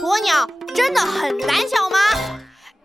鸵鸟真的很胆小吗？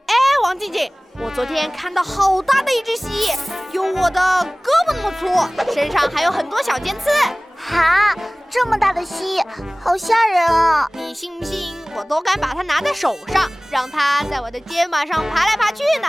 哎，王静静，我昨天看到好大的一只蜥蜴，有我的胳膊那么粗，身上还有很多小尖刺。哈，这么大的蜥蜴，好吓人啊！你信不信，我都敢把它拿在手上，让它在我的肩膀上爬来爬去呢？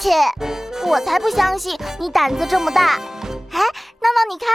切，我才不相信你胆子这么大！哎，闹闹，你看，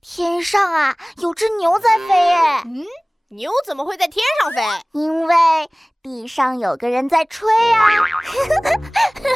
天上啊有只牛在飞，哎，嗯，牛怎么会在天上飞？因为地上有个人在吹啊！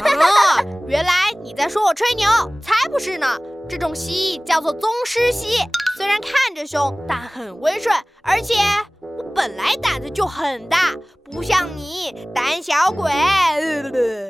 哦，原来你在说我吹牛，才不是呢！这种蜥蜴叫做宗师蜥，虽然看着凶，但很温顺。而且我本来胆子就很大，不像你胆小鬼。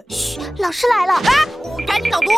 嘘，老师来了！啊，我赶紧导读。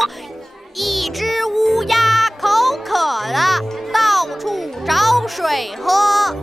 一只乌鸦口渴了，到处找水喝。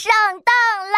你上当了！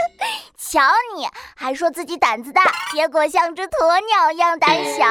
瞧你，还说自己胆子大，结果像只鸵鸟一样胆小。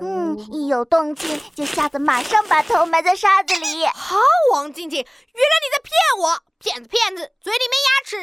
嗯，一有动静就吓得马上把头埋在沙子里。好，王静静，原来你在骗我，骗子骗子，嘴里没牙齿。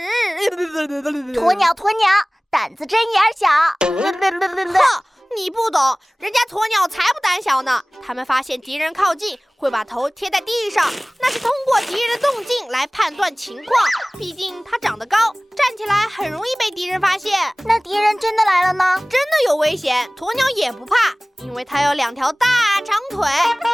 鸵鸟鸵鸟，胆子真眼小。哼。你不懂，人家鸵鸟才不胆小呢。他们发现敌人靠近，会把头贴在地上，那是通过敌人的动静来判断情况。毕竟它长得高，站起来很容易被敌人发现。那敌人真的来了呢？真的有危险，鸵鸟也不怕，因为它有两条大长腿，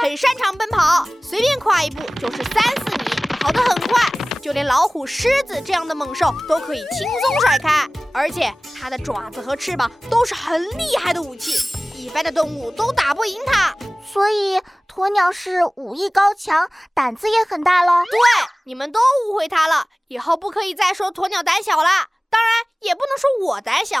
很擅长奔跑，随便跨一步就是三四米，跑得很快。就连老虎、狮子这样的猛兽都可以轻松甩开，而且它的爪子和翅膀都是很厉害的武器，一般的动物都打不赢它。所以鸵鸟是武艺高强，胆子也很大了。对，你们都误会它了，以后不可以再说鸵鸟胆小了。当然，也不能说我胆小，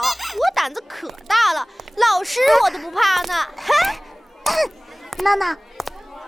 我胆子可大了，老师我都不怕呢。娜娜，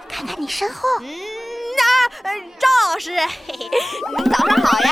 看看你身后。嗯。啊，赵老师，嘿嘿，早上好呀！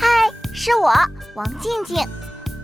嗨，是我，王静静。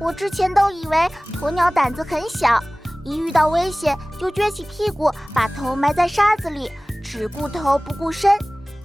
我之前都以为鸵鸟胆子很小，一遇到危险就撅起屁股，把头埋在沙子里，只顾头不顾身。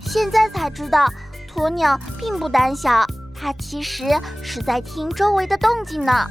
现在才知道，鸵鸟并不胆小，它其实是在听周围的动静呢。